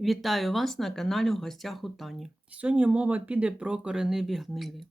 Вітаю вас на каналі в гостях у Тані. Сьогодні мова піде про кореневі гнилі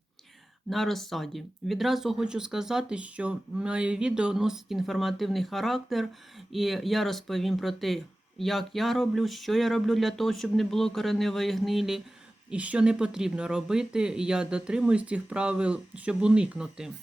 на розсаді. Відразу хочу сказати, що моє відео носить інформативний характер, і я розповім про те, як я роблю, що я роблю для того, щоб не було кореневої гнилі, і що не потрібно робити. Я дотримуюсь цих правил, щоб уникнути.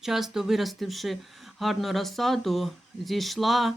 Часто виростивши гарну розсаду, зійшла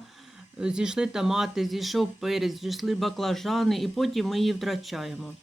зійшли томати, зійшов перець, зійшли баклажани, і потім ми її втрачаємо.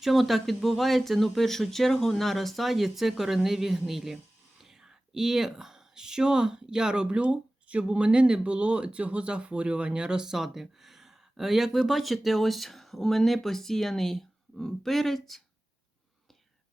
Чому так відбувається? Ну, в першу чергу на розсаді це кореневі гнилі. І що я роблю, щоб у мене не було цього захворювання розсади? Е, Як ви бачите, ось у мене посіяний перець.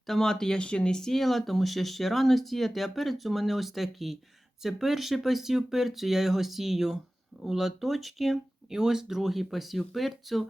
Томати я ще не сіяла, тому що ще рано сіяти, а перець у мене ось такий. Це перший посів перцю, я його сію у латочки. І ось другий посів перцю.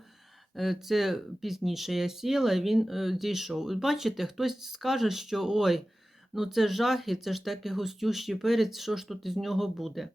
Е, Це пізніше я сіяла, і він е, зійшов. Бачите, хтось скаже, що ой, ну це жах, і це ж такий густющий перець, що ж тут із нього буде.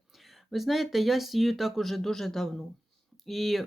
Ви знаєте, я сію так уже дуже давно. І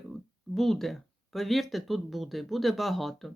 буде, повірте, тут буде, буде багато.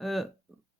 Е,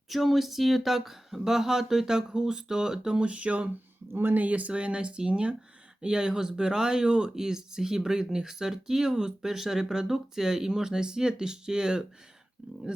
Чому сію так багато і так густо? Тому що в мене є своє насіння. Я його збираю із гібридних сортів, перша репродукція, і можна сіяти ще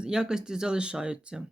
якості залишаються.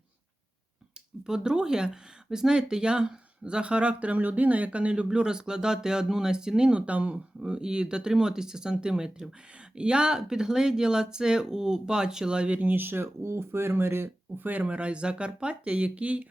По-друге, ви знаєте, я за характером людина, яка не люблю розкладати одну настінину там і дотримуватися сантиметрів. Я підгледіла це, у, бачила вірніше у, фермері, у фермера із Закарпаття, який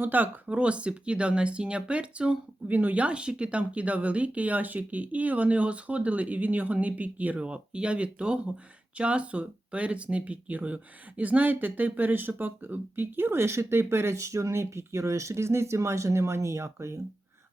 Ну так, розсип кидав насіння перцю, він у ящики, там кидав великі ящики, і вони його сходили, і він його не пікірував. І я від того часу перець не пікірую. І знаєте, той перець, що пікіруєш, і той перець, що не пікіруєш, різниці майже нема ніякої.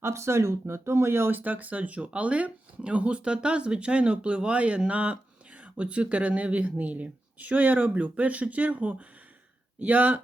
Абсолютно. Тому я ось так саджу. Але густота, звичайно, впливає на оцю кореневі гнилі. Що я роблю? В першу чергу я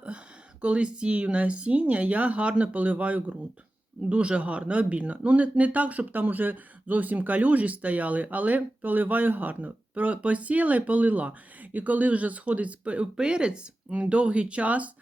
коли сію насіння, я гарно поливаю ґрунт. Дуже гарно, обільно. Ну, не, не так, щоб там уже зовсім калюжі стояли, але поливаю гарно. Посіяла і полила. І коли вже сходить перець, довгий час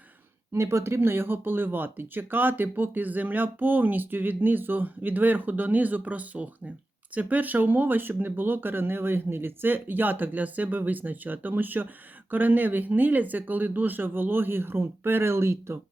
не потрібно його поливати, чекати, поки земля повністю від, низу, від верху до низу просохне. Це перша умова, щоб не було кореневої гнилі. Це я так для себе визначила, тому що кореневі гнилі це коли дуже вологий ґрунт, перелито.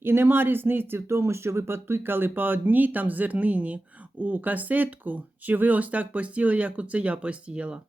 І нема різниці в тому, що ви потикали по одній там зернині у касетку, чи ви ось так посіяли, як оце я посіяла.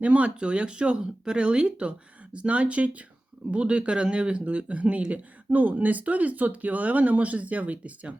Нема цього. Якщо перелито, значить буде кореневі гнилі. Ну, не 100%, але вона може з'явитися.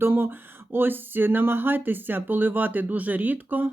Тому ось намагайтеся поливати дуже рідко,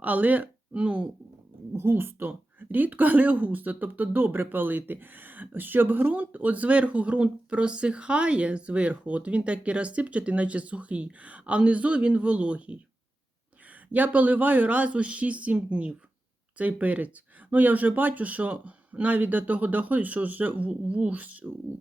але ну, густо. Рідко, але густо, тобто добре полити. Щоб ґрунт, от зверху ґрунт просихає, зверху, от він такий розсипчатий, наче сухий, а внизу він вологий. Я поливаю раз у 6-7 днів цей перець. Ну, я вже бачу, що навіть до того доходить, що вже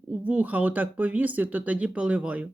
вуха отак повісив, то тоді поливаю.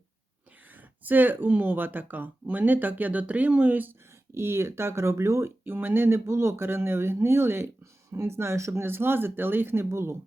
Це умова така. У мене так я дотримуюсь і так роблю. І у мене не було кореневих гнилей. Не знаю, щоб не зглазити, але їх не було.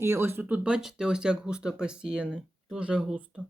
І ось тут, бачите, ось як густо посіяне. Дуже густо.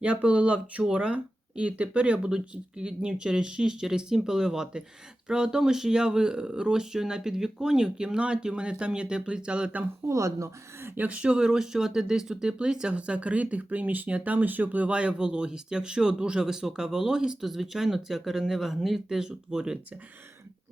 Я полила вчора, і тепер я буду днів через 6, через 7 поливати. Справа в тому, що я вирощую на підвіконні в кімнаті, у мене там є теплиця, але там холодно. Якщо вирощувати десь у теплицях, в закритих приміщеннях, там ще впливає вологість. Якщо дуже висока вологість, то, звичайно, ця коренева гниль теж утворюється.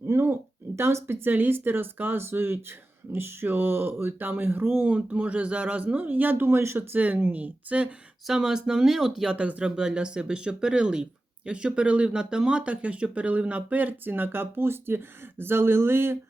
Ну, Там спеціалісти розказують, що там і ґрунт може зараз. Ну, я думаю, що це ні. Це саме основне, от я так зробила для себе, що перелив. Якщо перелив на томатах, якщо перелив на перці, на капусті, залили,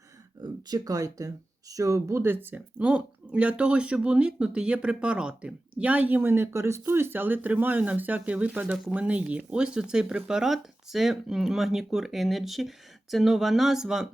чекайте, що буде це. Ну, Для того, щоб уникнути, є препарати. Я їми не користуюся, але тримаю на всякий випадок, у мене є. Ось цей препарат це Magnicure Energy. Це нова назва.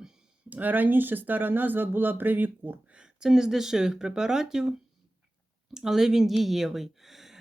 Раніше стара назва була Превікур. Це не з дешевих препаратів, але він дієвий.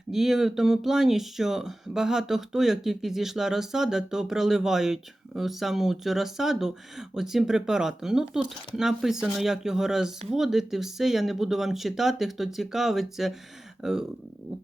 Дієвий в тому плані, що багато хто, як тільки зійшла розсада, то проливають е, саму цю розсаду оцим препаратом. Ну, тут написано, як його розводити, все. Я не буду вам читати, хто цікавиться. е,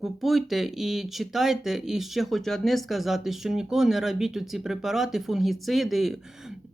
Купуйте і читайте. І ще хочу одне сказати, що ніколи не робіть ці препарати, фунгіциди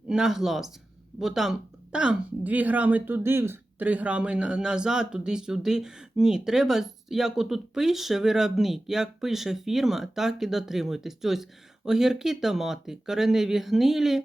на глаз. Бо там, там 2 грами туди, 3 грами назад, туди-сюди. Ні, треба, як отут пише виробник, як пише фірма, так і дотримуйтесь. Тобто огірки, томати, кореневі гнилі,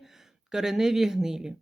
кореневі гнилі.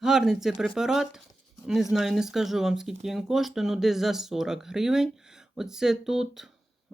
Гарний цей препарат. Не знаю, не скажу вам, скільки він коштує, ну десь за 40 гривень. Оце тут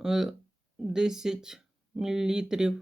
е, 10 мл.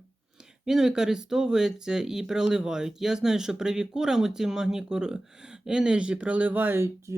Він використовується і проливають. Я знаю, що привікурам у ці Магнікур Energy проливають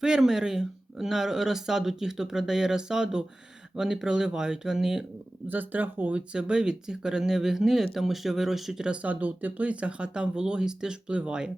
фермери на розсаду, ті, хто продає розсаду, вони проливають, вони застраховують себе від цих кореневих гнилей, тому що вирощують розсаду у теплицях, а там вологість теж впливає.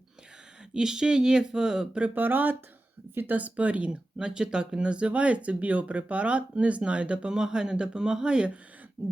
І ще є препарат фітоспорін, наче так він називається, біопрепарат. Не знаю, допомагає, не допомагає.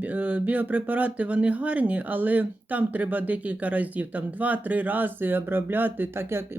Е, Біопрепарати вони гарні, але там треба декілька разів, там 2-3 рази обробляти, так як і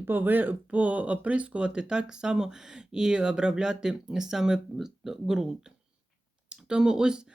пооприскувати, так само і обробляти саме ґрунт. Тому ось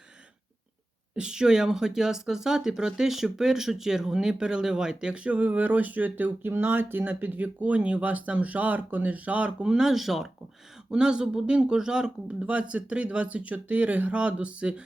що я вам хотіла сказати про те, що в першу чергу не переливайте. Якщо ви вирощуєте у кімнаті на підвіконні, у вас там жарко, не жарко, у нас жарко. У нас у будинку жарко 23-24 градуси.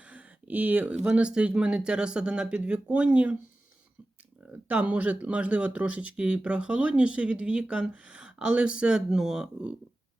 І вона стоїть в мене ця розсада на підвіконні. Там, може, можливо, трошечки і прохолодніше від вікон, але все одно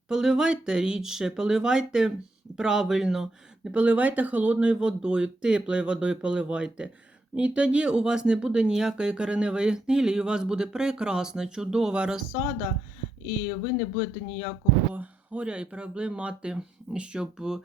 поливайте рідше, поливайте правильно, не поливайте холодною водою, теплою водою поливайте. І тоді у вас не буде ніякої кореневої гнилі, і у вас буде прекрасна, чудова розсада, і ви не будете ніякого горя і проблем мати, щоб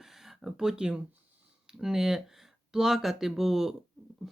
потім не плакати, бо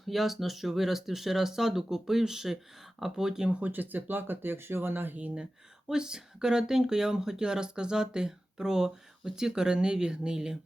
ясно, що виростивши розсаду, купивши, а потім хочеться плакати, якщо вона гине. Ось коротенько я вам хотіла розказати про оці кореневі гнилі.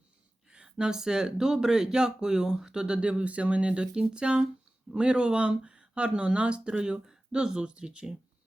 На все добре. Дякую, хто додивився мене до кінця. Миру вам, гарного настрою, до зустрічі!